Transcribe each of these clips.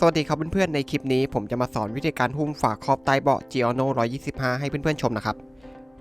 สวัสดีครับเพื่อนๆ ในคลิปนี้ผมจะมาสอนวิธีการหุ้มฝาครอบใต้เบาะ g i o n o 125 ให้เพื่อนๆ ชมนะครับ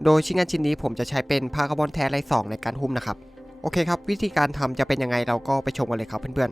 โดยชิ้นงานชิ้นนี้ผมจะใช้เป็นผ้าคาร์บอนแท้ไรสองในการหุ้มนะครับ โอเคครับ วิธีการทำจะเป็นยังไงเราก็ไปชมกันเลยครับเพื่อน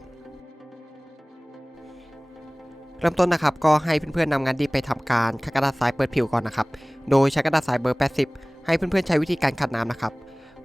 ๆ เริ่มต้นนะครับก็ให้เพื่อนๆนำงานดีไปทำการคัดกระดาษทรายเปิดผิวก่อนนะครับ โดยใช้กระดาษทรายเบอร์ 80 ให้เพื่อนๆ ใช้วิธีการขัดน้ำนะครับ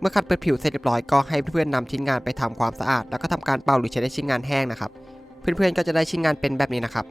เมื่อขัดเปิดผิวเสร็จเรียบร้อยก็ให้เพื่อนๆนำชิ้นงานไปทำความสะอาด แล้วก็ทำการเป่าหรือใช้ได้ชิ้นงานแห้งนะครับ เพื่อนๆก็จะได้ชิ้นงานเป็นแบบนี้นะครับ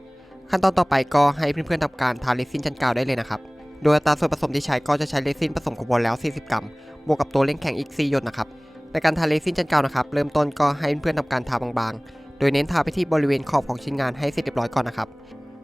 ขั้นตอนต่อไปก็ให้เพื่อนๆทำการทาเรซินชั้นกาวได้เลยนะครับ โดยอัตราส่วนผสมที่ใช้ก็จะใช้เรซินผสมโคบอลแล้ว 40 กรัม บวกกับตัวเล่งแข็งอีก 4 หยดนะครับ ในการทาเรซินชั้นกาวนะครับ เริ่มต้นก็ให้เพื่อนๆทำการทาบางๆ โดยเน้นทาไปที่บริเวณขอบของชิ้นงานให้เสร็จเรียบร้อยก่อนนะครับ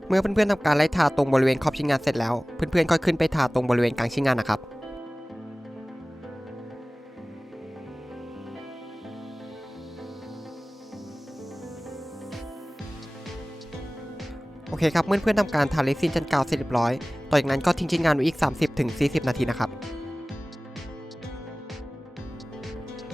เมื่อเพื่อนๆทำการไล่ทาตรงบริเวณขอบชิ้นงานเสร็จแล้ว เพื่อนๆก็ขึ้นไปทาตรงบริเวณกลางชิ้นงานนะครับ เคครับเมื่อเพื่อนทำการทาเรซินชั้นกาวเสร็จเรียบร้อย ต่อจากนั้นก็ทิ้งชิ้นงานไว้อีก 30-40ถึง40นาทีนะครับ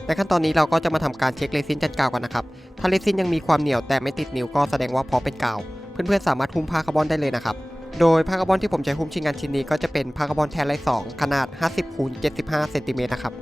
ในขั้นตอนนี้เราก็จะมาทำการเช็คเรซินชั้นกาวกันนะครับ ถ้าเรซินยังมีความเหนียวแต่ไม่ติดนิ้วก็แสดงว่าพร้อมเป็นกาว เพื่อนๆสามารถหุ้มผ้าคาร์บอนได้เลยนะครับ โดยผ้าคาร์บอนที่ผมใช้หุ้มชิ้นงานชิ้นนี้ก็จะเป็นผ้าคาร์บอนแทนไร2ขนาด 50คูณ75เซนติเมตรนะครับ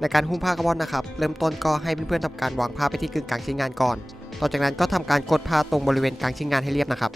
ในการหุ้มผ้าคาร์บอนนะครับ เริ่มต้นก็ให้เพื่อนๆทำการวางผ้าไปที่กึ่งกลางชิ้นงานก่อน ต่อจากนั้นก็ทำการกดผ้าตรงบริเวณกลางชิ้นงานให้เรียบนะครับ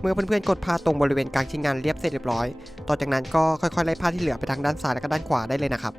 เมื่อเพื่อนๆกดผ้าตรงบริเวณกลางชิ้นงานเรียบเสร็จเรียบร้อย ต่อจากนั้นก็ค่อยๆไล่ผ้าที่เหลือไปทางด้านซ้ายและก็ด้านขวาได้เลยนะครับ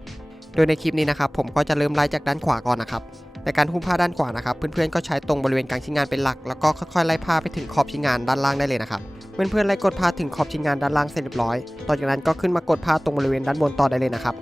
โดยในคลิปนี้นะครับผมก็จะเริ่มไล่จากด้านขวาก่อนนะครับในการหุ้มผ้าด้านขวานะครับเพื่อนๆก็ใช้ตรงบริเวณกลางชิ้นงานเป็นหลัก แล้วก็ค่อยๆไล่ผ้าไปถึงขอบชิ้นงานด้านล่างได้เลยนะครับเพื่อนๆไล่กดผ้าถึงขอบชิ้นงานด้านล่างเสร็จเรียบร้อย ต่อจากนั้นก็ขึ้นมากดผ้าตรงบริเวณด้านบนต่อได้เลยนะครับ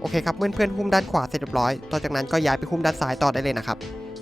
โอเคครับเพื่อนๆหุ้มด้านขวาเสร็จเรียบร้อย ต่อจากนั้นก็ย้ายไปหุ้มด้านซ้ายต่อได้เลยนะครับ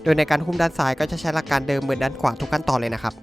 โดยในการหุ้มด้านซ้ายก็จะใช้หลักการเดิมเหมือนด้านขวาทุกขั้นตอนเลยนะครับ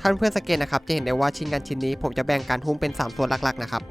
ท่านเพื่อนสังเกตนะครับจะเห็นได้ว่าชิ้นงานชิ้นนี้ ผมจะแบ่งการหุ้มเป็น 3 ส่วนหลักๆนะครับ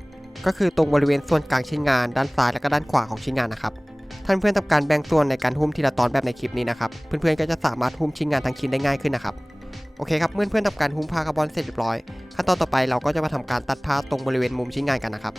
ก็คือตรงบริเวณส่วนกลางชิ้นงานด้านซ้ายและก็ด้านขวาของชิ้นงานนะครับท่านเพื่อนทำการแบ่งส่วนในการหุ้มทีละตอนแบบในคลิปนี้นะครับเพื่อนๆก็จะสามารถหุ้มชิ้นงานทั้งชิ้นได้ง่ายขึ้นนะครับโอเคครับเมื่อเพื่อนๆทำการหุ้มผ้าคาร์บอนเสร็จเรียบร้อยขั้นตอนต่อไปเราก็จะมาทำการตัดผ้าตรงบริเวณมุมชิ้นงานกันนะครับ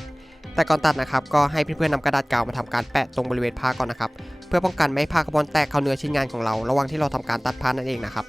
แต่ก่อนตัดนะครับก็ให้เพื่อนๆนำกระดาษกาวมาทำการแปะตรงบริเวณผ้าก่อนนะครับเพื่อป้องกันไม่ให้ผ้าคาร์บอนแตกเข้าเนื้อชิ้นงานของเรา ระหว่างที่เราทำการตัดผ้านั่นเองนะครับ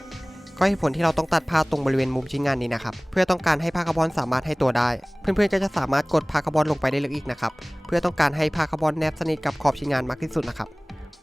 ก็เหตุผลที่เราต้องตัดผ้าตรงบริเวณมุมชิ้นงานนี้นะครับ เพื่อต้องการให้ผ้าคาร์บอนสามารถให้ตัวได้ เพื่อนๆก็จะสามารถกดผ้าคาร์บอนลงไปได้ลึกอีกนะครับ เพื่อต้องการให้ผ้าคาร์บอนแนบสนิทกับขอบชิ้นงานมากที่สุดนะครับ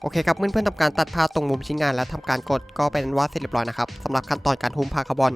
โอเคครับ เพื่อนๆทำการตัดผ้าตรงมุมชิ้นงานแล้วทำการกดก็เป็นว่าเสร็จเรียบร้อยนะครับสำหรับขั้นตอนการหุ้มผ้าคาร์บอน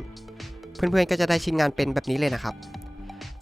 เพื่อนๆก็จะได้ชิ้นงานเป็นแบบนี้เลยนะครับ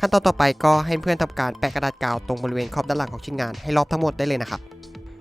ขั้นตอนต่อไปก็ให้เพื่อนทำการแปะกระดาษกาวตรงบริเวณขอบด้านหลังของชิ้นงานให้รอบทั้งหมดได้เลยนะครับ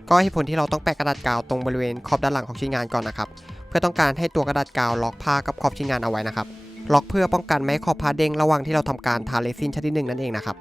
ก็ให้ผลที่เราต้องแปะกระดาษกาวตรงบริเวณขอบด้านหลังของชิ้นงานก่อนนะครับ เพื่อต้องการให้ตัวกระดาษกาวล็อกผ้ากับขอบชิ้นงานเอาไว้นะครับ ล็อกเพื่อป้องกันไม่ให้ขอบผ้าเด้งระหว่างที่เราทำการทาเรซินชนิดหนึ่งนั่นเองนะครับ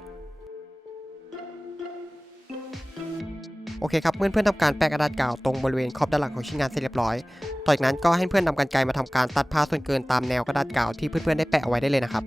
โอเคครับเมื่อเพื่อนทำการแปะกระดาษกาวตรงบริเวณขอบด้านหลังของชิ้นงานเสร็จเรียบร้อย ต่อจากนั้นก็ให้เพื่อนนำกรรไกรมาทำการตัดผ้าส่วนเกินตามแนวกระดาษกาวที่เพื่อนๆได้แปะเอาไว้ได้เลยนะครับ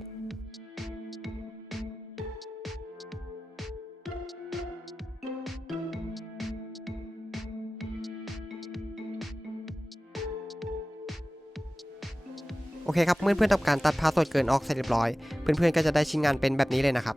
เคครับเมื่อเพื่อนทำการตัดผ้าส่วนเกินออกเสร็จเรียบร้อย เพื่อนๆก็จะได้ชิ้นงานเป็นแบบนี้เลยนะครับ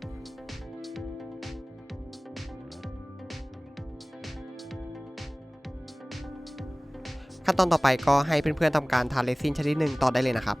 ขั้นตอนต่อไปก็ให้เพื่อนๆทำการทาเรซินชนิดหนึ่งต่อได้เลยนะครับ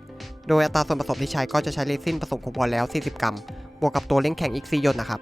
โดยอัตราส่วนผสมที่ใช้ก็จะใช้เรซินผสมโคบอลแล้ว 40 กรัม บวกกับตัวเล่งแข็งอีก 4 หยดนะครับ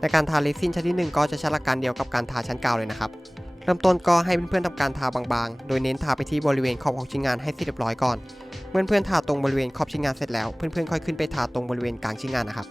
ในการทาเรซินชนิดหนึ่งก็จะใช้หลักการเดียวกับการทาชั้นกาวเลยนะครับ เริ่มต้นก็ให้เพื่อนๆทำการทาบางๆ โดยเน้นทาไปที่บริเวณขอบของชิ้นงานให้เสร็จเรียบร้อยก่อน เมื่อเพื่อนทาตรงบริเวณขอบชิ้นงานเสร็จแล้ว เพื่อนๆค่อยขึ้นไปทาตรงบริเวณกลางชิ้นงานนะครับ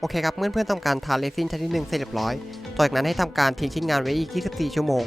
โอเคครับเมื่อเพื่อนทำการทาเรซินชนิดหนึ่งเสร็จเรียบร้อย ต่อจากนั้นให้ทำการทิ้งชิ้นงานไว้อีก 24 ชั่วโมง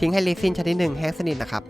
ทิ้งให้เรซินชนิดหนึ่งแห้งสนิทนะครับ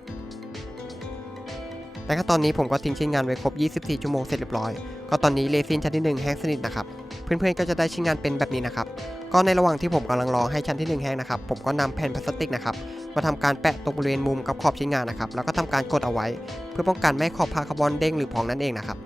และขั้นตอนนี้ผมก็ทิ้งชิ้นงานไว้ครบ 24 ชั่วโมงเสร็จเรียบร้อย ก็ตอนนี้เรซินชนิดหนึ่งแห้งสนิทนะครับ เพื่อนๆก็จะได้ชิ้นงานเป็นแบบนี้นะครับ ก็ในระหว่างที่ผมกำลังรอให้ชั้นที่1แห้งนะครับ ผมก็นำแผ่นพลาสติกนะครับ มาทำการแปะตรงบริเวณมุมกับขอบชิ้นงานนะครับ แล้วก็ทำการกดเอาไว้ เพื่อป้องกันไม่ให้ขอบผ้าคาร์บอนเด้งหรือพองนั่นเองนะครับ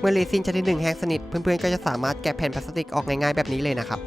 เมื่อเรซินชนิดหนึ่งแห้งสนิท เพื่อนๆก็จะสามารถแกะแผ่นพลาสติกออกง่ายๆแบบนี้เลยนะครับ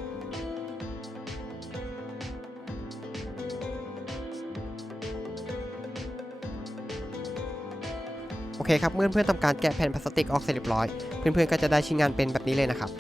โอเคครับเมื่อเพื่อนๆทำการแกะแผ่นพลาสติกออกเสร็จเรียบร้อย เพื่อนๆก็จะได้ชิ้นงานเป็นแบบนี้เลยนะครับ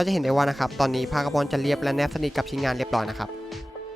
ก็จะเห็นได้ว่านะครับตอนนี้ผ้าคาร์บอนจะเรียบและแนบสนิทกับชิ้นงานเรียบร้อยนะครับ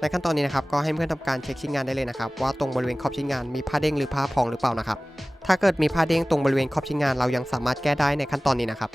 ในขั้นตอนนี้นะครับก็ให้เพื่อนทำการเช็คชิ้นงานได้เลยนะครับว่าตรงบริเวณขอบชิ้นงานมีผ้าเด้งหรือผ้าพองหรือเปล่านะครับถ้าเกิดมีผ้าเด้งตรงบริเวณขอบชิ้นงานเรายังสามารถแก้ได้ในขั้นตอนนี้นะครับ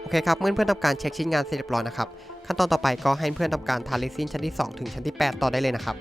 โอเคครับเมื่อเพื่อนทำการเช็คชิ้นงานเสร็จเรียบร้อยนะครับขั้นตอนต่อไปก็ให้เพื่อนทำการทาเรซินชั้นที่ 2 ถึงชั้นที่ 8 ต่อได้เลยนะครับ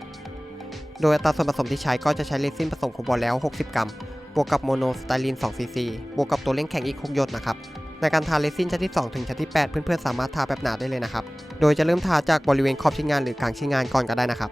โดยอัตราส่วนผสมที่ใช้ก็จะใช้เรซินผสมโคบอลแล้ว 60 กรัม บวกกับโมโนสไตรีน2ซีซีบวกกับตัวเร่งแข็งอีก6หยดนะครับ ในการทาเรซินชั้นที่ 2 ถึงชั้นที่ 8 เพื่อนๆสามารถทาแบบหนาได้เลยนะครับ โดยจะเริ่มทาจากบริเวณขอบชิ้นงานหรือกลางชิ้นงานก่อนก็ได้นะครับ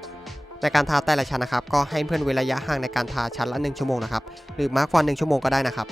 ในการทาแต่ละชั้นนะครับ ก็ให้เพื่อนเว้นระยะห่างในการทาชั้นละ 1 ชั่วโมงนะครับ หรือมากกว่า 1 ชั่วโมงก็ได้นะครับ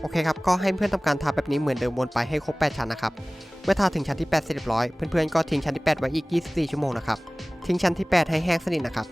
โอเคครับ ก็ให้เพื่อนทำการทาแบบนี้เหมือนเดิมวนไปให้ครบ 8 ชั้นนะครับ เมื่อทาถึงชั้นที่8เสร็จเรียบร้อย เพื่อนๆก็ทิ้งชั้นที่ 8 ไว้อีก 24 ชั่วโมงนะครับ ทิ้งชั้นที่ 8 ให้แห้งสนิทนะครับ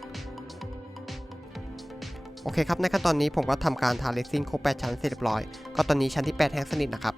โอเคครับในขั้นตอนนี้ผมก็ทำการทาเรซินครบ 8 ชั้นเสร็จเรียบร้อย ก็ตอนนี้ชั้นที่ 8 แห้งสนิทนะครับ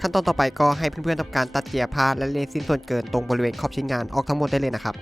ขั้นตอนต่อไปก็ให้เพื่อนๆทำการตัดเจียผ้าและเรซินส่วนเกินตรงบริเวณขอบชิ้นงานออกทั้งหมดได้เลยนะครับ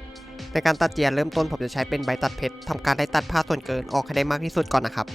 ในการตัดเจียเริ่มต้นผมจะใช้เป็นใบตัดเพชรทำการได้ตัดผ้าส่วนเกินออกให้ได้มากที่สุดก่อนนะครับ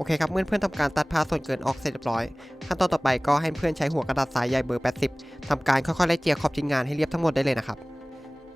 โอเคครับเมื่อเพื่อนทำการตัดผ้าส่วนเกินออกเสร็จเรียบร้อย ขั้นตอนต่อไปก็ให้เพื่อนใช้หัวกระดาษทรายใหญ่เบอร์ 80ทำการค่อยๆไล่เจียขอบชิ้นงานให้เรียบทั้งหมดได้เลยนะครับ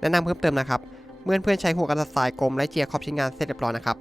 แนะนำเพิ่มเติมนะครับเมื่อเพื่อนใช้หัวกระดาษทรายกลมไล่เจียขอบชิ้นงานเสร็จเรียบร้อยนะครับ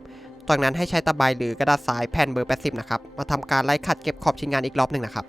จากนั้นให้ใช้ตะไบหรือกระดาษทรายแผ่นเบอร์ 80 นะครับมาทำการไล่ขัดเก็บขอบชิ้นงานอีกรอบหนึ่งนะครับ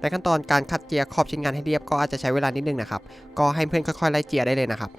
ในขั้นตอนการขัดเจียขอบชิ้นงานให้เรียบก็อาจจะใช้เวลานิดนึงนะครับก็ให้เพื่อนค่อยๆไล่เจียได้เลยนะครับ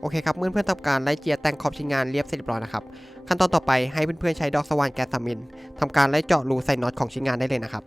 โอเคครับเมื่อเพื่อนๆทำการไล่เจียแต่งขอบชิ้นงานเรียบเสร็จเรียบร้อยนะครับ ขั้นตอนต่อไปให้เพื่อนๆใช้ดอกสว่านแกสซามินทำการไล่เจาะรูใส่น็อตของชิ้นงานได้เลยนะครับ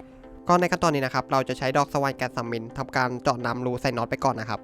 ก็ในขั้นตอนนี้นะครับเราจะใช้ดอกสว่านแกสซามินทำการเจาะนำรูใส่น็อตไปก่อนนะครับ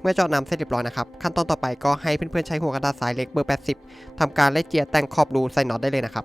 เมื่อเจาะน้ำเสร็จเรียบร้อยนะครับ ขั้นตอนต่อไปก็ให้เพื่อนๆใช้หัวกระดาษทรายเล็กเบอร์ 80ทำการไล่เจียแต่งขอบรูใส่น็อตได้เลยนะครับ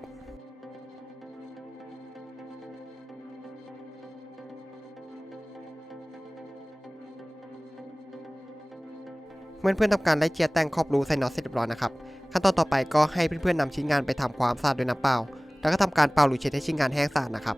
มื่อเพื่อนๆทำการไล่เจียแต่งขอบรูใส่น็อตเสร็จเรียบร้อยนะครับ ขั้นตอนต่อไปก็ให้เพื่อนๆนำชิ้นงานไปทำความสะอาดด้วยน้ำเปล่า แล้วก็ทำการเป่าหรือเช็ดให้ชิ้นงานแห้งสะอาดนะครับ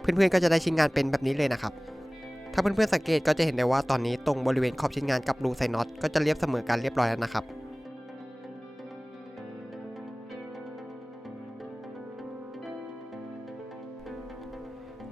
เพื่อนๆก็จะได้ชิ้นงานเป็นแบบนี้เลยนะครับ ถ้าเพื่อนๆสังเกตก็จะเห็นได้ว่าตอนนี้ตรงบริเวณขอบชิ้นงานกับรูใส่น็อตก็จะเรียบเสมอกันเรียบร้อยแล้วนะครับ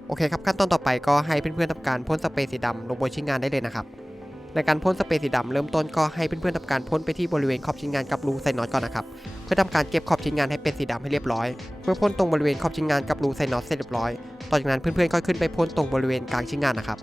โอเคครับขั้นตอนต่อไปก็ให้เพื่อนๆทำการพ่นสเปรย์สีดำลงบนชิ้นงานได้เลยนะครับ ในการพ่นสเปรย์สีดำเริ่มต้นก็ให้เพื่อนๆทำการพ่นไปที่บริเวณขอบชิ้นงานกับรูใส่น็อตก่อนนะครับเพื่อทำการเก็บขอบชิ้นงานให้เป็นสีดำให้เรียบร้อย เมื่อพ่นตรงบริเวณขอบชิ้นงานกับรูใส่น็อตเสร็จเรียบร้อยต่อจากนั้นเพื่อนๆก็ขึ้นไปพ่นตรงบริเวณกลางชิ้นงานนะครับ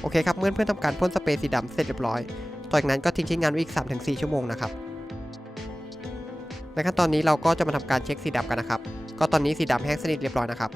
โอเคครับเมื่อเพื่อนทำการพ่นสเปรย์สีดำเสร็จเรียบร้อยต่อจากนั้นก็ทิ้งชิ้นงานไว้อีก 3-4 ชั่วโมงนะครับในขั้นตอนนี้เราก็จะมาทำการเช็คสีดำกันนะครับ ก็ตอนนี้สีดำแห้งสนิทเรียบร้อยนะครับ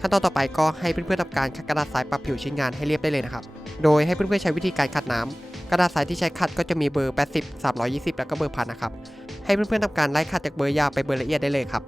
ขั้นตอนต่อไปก็ให้เพื่อนๆทำการขัดกระดาษทรายปรับผิวชิ้นงานให้เรียบได้เลยนะครับ โดยให้เพื่อนๆใช้วิธีการขัดน้ำกระดาษทรายที่ใช้ขัดก็จะมีเบอร์ 80 320 แล้วก็เบอร์พันนะครับ ให้เพื่อนๆทำการไล่ขัดจากเบอร์ยาวไปเบอร์ละเอียดได้เลยครับ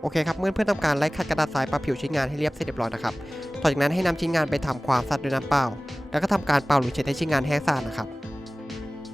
โอเคครับเมื่อเพื่อนๆทำการไล่ขัดกระดาษทรายปรับผิวชิ้นงานให้เรียบเสร็จเรียบร้อยนะครับต่อจากนั้นให้นำชิ้นงานไปทำความสะอาดด้วยน้ำเปล่า แล้วก็ทำการเป่าหรือเช็ดให้ชิ้นงานแห้งสะอาดนะครับ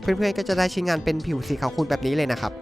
เพื่อนๆก็จะได้ชิ้นงานเป็นผิวสีขาวขุ่นแบบนี้เลยนะครับ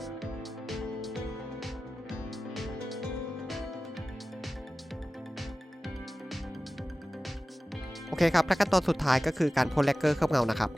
โอเคครับและขั้นตอนสุดท้ายก็คือการพ่นแลกเกอร์เคลือบเงานะครับ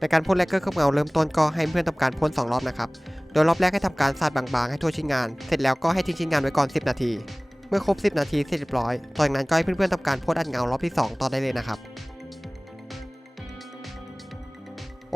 ในการพ่นแลกเกอร์เคลือบเงาเริ่มต้นก็ให้เพื่อนทำการพ่น2รอบนะครับโดยรอบแรกให้ทำการสาดบางๆให้ทั่วชิ้นงาน เสร็จแล้วก็ให้ทิ้งชิ้นงานไว้ก่อน 10 นาที เมื่อครบ 10 นาทีเสร็จเรียบร้อยต่อจากนั้นก็ให้เพื่อนๆทำการพ่นอัดเงารอบที่ 2 ต่อได้เลยนะครับ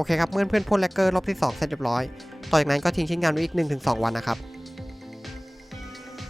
อเคครับเมื่อเพื่อนพ่นแลกเกอร์รอบที่2เสร็จเรียบร้อย ต่อจากนั้นก็ทิ้งชิ้นงานไว้อีก 1-2 วันนะครับ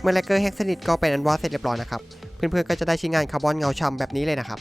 เมื่อแลกเกอร์แห้งสนิทก็เป็นอันว่าเสร็จเรียบร้อยนะครับ เพื่อนๆก็จะได้ชิ้นงานคาร์บอนเงาฉ่ำแบบนี้เลยนะครับ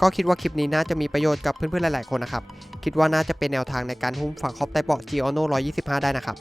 ก็คิดว่าคลิปนี้น่าจะมีประโยชน์กับเพื่อนๆหลายๆคนนะครับ คิดว่าน่าจะเป็นแนวทางในการหุ้มฝาครอบใต้เบาะ Giono 125 ได้นะครับ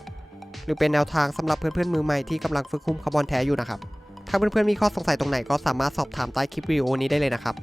หรือเป็นแนวทางสำหรับเพื่อนๆมือใหม่ที่กำลังฝึกหุ้มคาร์บอนแท้อยู่นะครับ ถ้าเพื่อนๆมีข้อสงสัยตรงไหนก็สามารถสอบถามใต้คลิปวิดีโอนี้ได้เลยนะครับ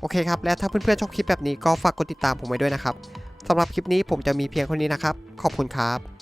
โอเคครับ และถ้าเพื่อนๆชอบคลิปแบบนี้ก็ฝากกดติดตามผมไว้ด้วยนะครับ สำหรับคลิปนี้ผมจะมีเพียงเท่านี้นะครับ ขอบคุณครับ